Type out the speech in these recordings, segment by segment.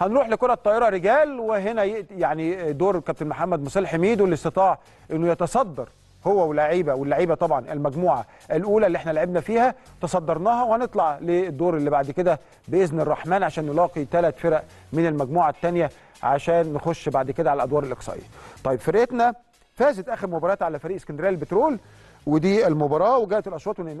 هنروح لكرة الطائرة رجال وهنا يعني دور كابتن محمد مصالح حميد واللي استطاع إنه يتصدر هو ولاعيبه واللعيبة طبعا المجموعة الأولى اللي إحنا لعبنا فيها تصدرناها وهنطلع للدور اللي بعد كده بإذن الرحمن عشان نلاقي ثلاث فرق من المجموعة الثانية عشان نخش بعد كده على الأدوار الإقصائية. طيب فرقتنا فازت آخر مباراة على فريق إسكندرية البترول ودي المباراة وجاءت الأشواط ون-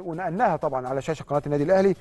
ونقلناها طبعا على شاشة قناة النادي الأهلي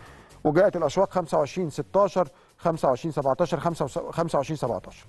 وجاءت الأشواط 25 16 25 17 25 17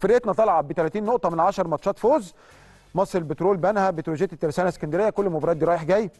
فرقتنا طالعة ب 30 نقطة من 10 ماتشات فوز. مصر البترول بنها بتروجيت الترسانه اسكندرية. كل المباريات دي رايح جاي.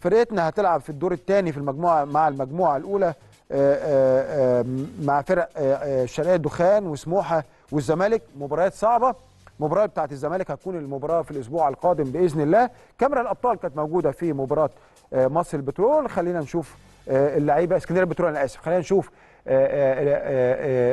فرقتنا هتلعب في الدور الثاني في المجموعة مع المجموعة الأولى آه، آه، آه، مع فرق آه، آه، الشرقيه الدخان وسموحة والزمالك. مباريات صعبة. المباراه بتاعت الزمالك هتكون المباراة في الأسبوع القادم بإذن الله. كاميرا الأبطال كانت موجودة في مباراة مصر البترول. خلينا نشوف اللعيبة اسكندرية البترول أنا آسف. خلينا نشوف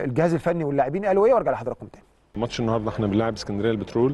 الجهاز الفني واللاعبين قالوا إيه؟ وأرجع لحضراتكم تاني. ماتش النهارده إحنا بنلعب اسكندرية البترول.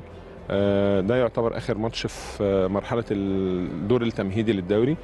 آه، ده يعتبر آخر ماتش في آه، مرحلة الدور التمهيدي للدوري.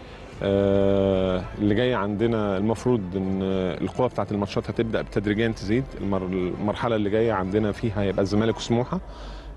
آه، اللي جاي عندنا المفروض إن آه، القوة بتاعت الماتشات هتبدأ تدريجيا تزيد. المر- المرحلة اللي جاية عندنا فيها هيبقى الزمالك وسموحة.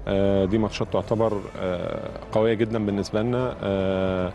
آه، دي ماتشات تعتبر آه، قوية جدا بالنسبة لنا. آه، آه،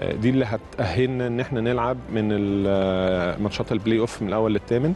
دي اللي هتأهلنا إن إحنا نلعب من ال- ماتشات ال play off من الأول للثامن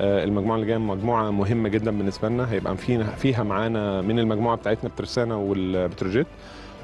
آه، المجموعة اللي جاية مجموعة مهمة جدا بالنسبة لنا. هيبقى فينا فيها معانا من المجموعة بتاعتنا بترسانه والبتروجيت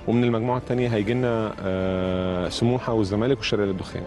ومن المجموعة الثانية هيجي لنا آه، سموحة والزمالك والشرقية للدخان.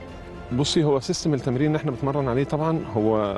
بصي هو system التمرين اللي إحنا بنتمرن عليه طبعا هو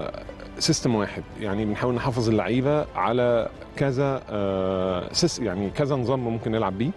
system واحد. يعني بنحاول نحافظ اللعيبة على كذا آه، سيس يعني كذا نظام ممكن نلعب بيه. آه،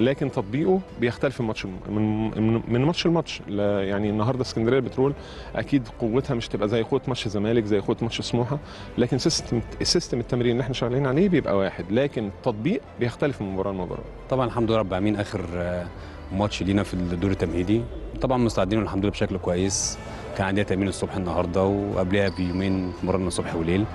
لكن تطبيقه بيختلف من ماتش من من, ماتش لماتش. يعني النهارده اسكندرية البترول أكيد قوتها مش تبقى زي قوة ماتش الزمالك زي قوة ماتش سموحة لكن system system التمرين اللي إحنا شغالين عليه بيبقى واحد. لكن التطبيق بيختلف من مباراة لمباراة. طبعا الحمد لله رب العالمين آخر آه، ماتش لينا في الدور التمهيدي. طبعا مستعدين الحمد لله بشكل كويس. كان عندنا تمرين الصبح النهارده وقبلها بيومين مرنا الصبح وليل. آه،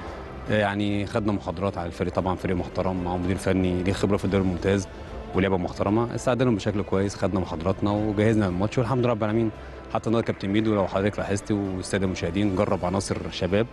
يعني خدنا محاضرات على الفريق طبعا فريق محترم مع مدير فني ليه خبرة في الدوري الممتاز ولعبة محترمة استعدنا بشكل كويس خدنا محاضراتنا وجهزنا للماتش والحمد لله رب العالمين. حتى النهارده كابتن ميدو لو حضرتك لاحظت والساده المشاهدين جرب عناصر شباب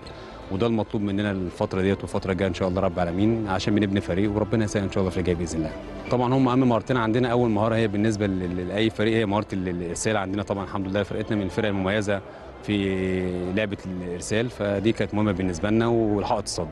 وده المطلوب مننا الفترة ديت والفترة الجاية إن شاء الله رب العالمين عشان بنبني فريق وربنا يسهل إن شاء الله في الجاي بإذن الله. طبعا هم أهم مهارتين عندنا أول مهارة هي بالنسبة لأي فريق هي مهارة ال- الإرسال عندنا. طبعا الحمد لله فرقتنا من الفرق المميزة في لعبة الإرسال فدي كانت مهمة بالنسبة لنا والحائط الصد.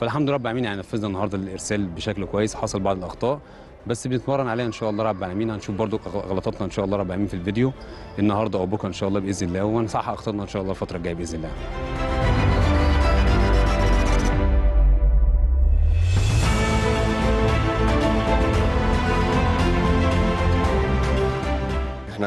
فالحمد لله رب العالمين يعني نفذنا النهارده الإرسال بشكل كويس حصل بعض الأخطاء بس بنتمرن عليها إن شاء الله رب العالمين. هنشوف برضو غلطاتنا إن شاء الله رب العالمين في الفيديو النهارده أو بكرة إن شاء الله بإذن الله ونصحح أخطائنا إن شاء الله الفترة الجاية بإذن الله.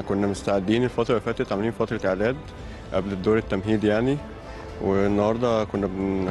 كنا مستعدين الفترة اللي فاتت عاملين فترة إعداد قبل الدور التمهيدي يعني. والنهاردة كنا بن...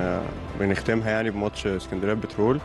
بنختمها يعني بماتش اسكندرية بترول.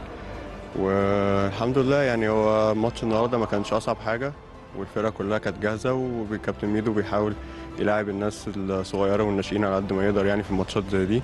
والحمد لله يعني هو ماتش النهاردة ما كانش أصعب حاجة والفرقة كلها كانت جاهزة وكابتن ميدو بيحاول يلاعب الناس الصغيرة والناشئين على قد ما يقدر يعني في الماتشات زي دي.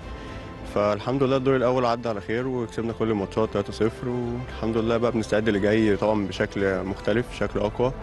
فالحمد لله الدور الأول عدى على خير وكسبنا كل الماتشات 3-0 والحمد لله بقى بنستعد اللي جاي طبعا بشكل مختلف بشكل أقوى. آه،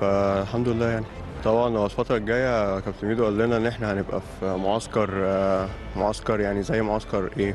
فالحمد لله يعني. طبعا هو الفترة الجاية كابتن ميدو قال لنا إن إحنا هنبقى في معسكر آه، معسكر يعني زي معسكر إيه؟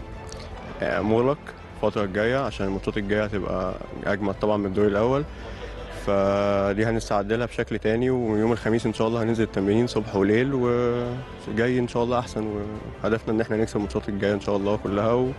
آه، مغلق الفترة الجاية عشان الماتشات الجاية هتبقى أجمد طبعا من الدور الأول. فدي هنستعد لها بشكل تاني ويوم الخميس إن شاء الله هننزل التمرين صبح وليل وجاي إن شاء الله أحسن وهدفنا إن إحنا نكسب الماتشات الجاية إن شاء الله كلها و...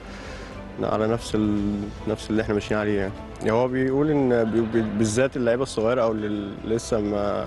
على نفس ال... نفس اللي إحنا ماشيين عليه يعني. يعني هو بيقول إن بالذات اللعيبة الصغيرة أو اللي لسه ما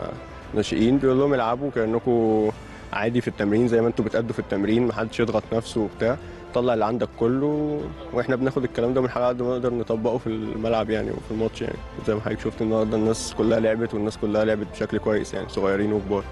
ناشئين بيقول لهم العبوا كانكم عادي في التمرين زي ما أنتوا بتأدوا في التمرين محدش يضغط نفسه وبتاع. طلع اللي عندك كله وإحنا بناخد الكلام ده من حاجة قد ما نقدر نطبقه في الملعب يعني وفي الماتش يعني. زي ما حضرتك شفت النهارده الناس كلها لعبت والناس كلها لعبت بشكل كويس يعني صغيرين وكبار.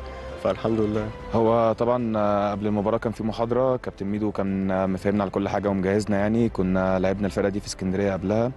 فالحمد لله. هو طبعا آه، قبل المباراة كان في محاضرة كابتن ميدو كان آه، مفهمنا على كل حاجة ومجهزنا يعني. كنا لعبنا الفرقة دي في اسكندرية قبلها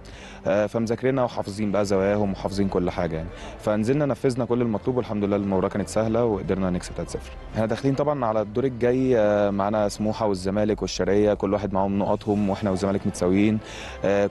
آه، فمذاكرينها وحافظين بقى زواياهم وحافظين كل حاجة يعني. فنزلنا نفذنا كل المطلوب والحمد لله المباراة كانت سهلة وقدرنا نكسب 3-0 إحنا داخلين طبعا على الدور الجاي معانا سموحة والزمالك والشرقية كل واحد معاهم نقطهم وإحنا والزمالك متساويين.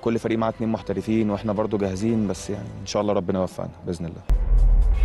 كل فريق معاه اتنين محترفين وإحنا برضو جاهزين بس يعني إن شاء الله ربنا يوفقنا بإذن الله.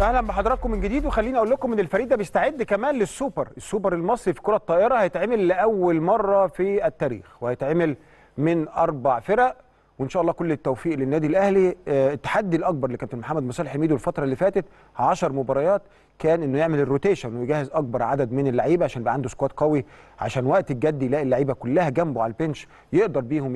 أهلا بحضراتكم من جديد وخليني أقول لكم إن الفريق ده بيستعد كمان للسوبر. السوبر المصري في كرة الطائرة هيتعمل لأول مرة في التاريخ وهيتعمل من أربع فرق وإن شاء الله كل التوفيق للنادي الأهلي. آه، التحدي الأكبر لكابتن محمد مصالح حميدو الفترة اللي فاتت 10 مباريات كان إنه يعمل ال rotation ويجهز أكبر عدد من اللعيبة عشان يبقى عنده squad قوي عشان وقت الجد يلاقي اللعيبة كلها جنبه على ال bench يقدر بيهم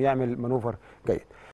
يعمل manoeuvre جيد.